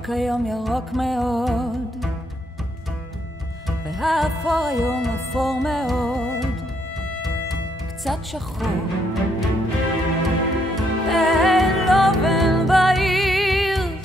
ירוק היום ירוק מאוד, והאפור היום אפור מאוד, קצת שחור. אין לובן בעיר,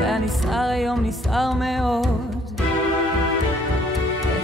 והנסער היום נסער מאוד,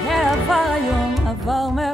והעבר היום עבר מאוד.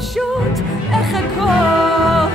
פשוט אחכות.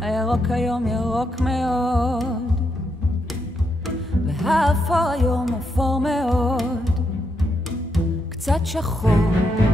הירוק היום ירוק מאוד, והאפור היום אפור מאוד, קצת שחור.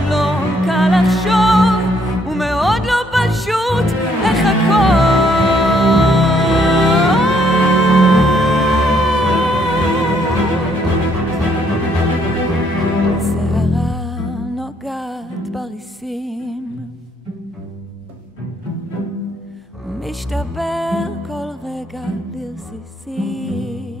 משתבר כל רגע לרסיסים.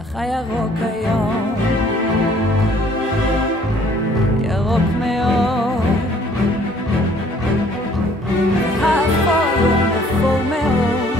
אך הירוק היום, ירוק מאוד, האפור הוא מאוד,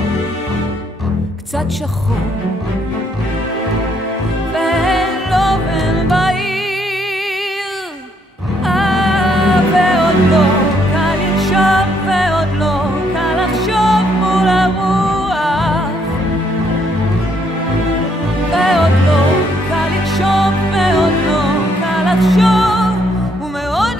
קצת שחור.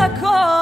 sacó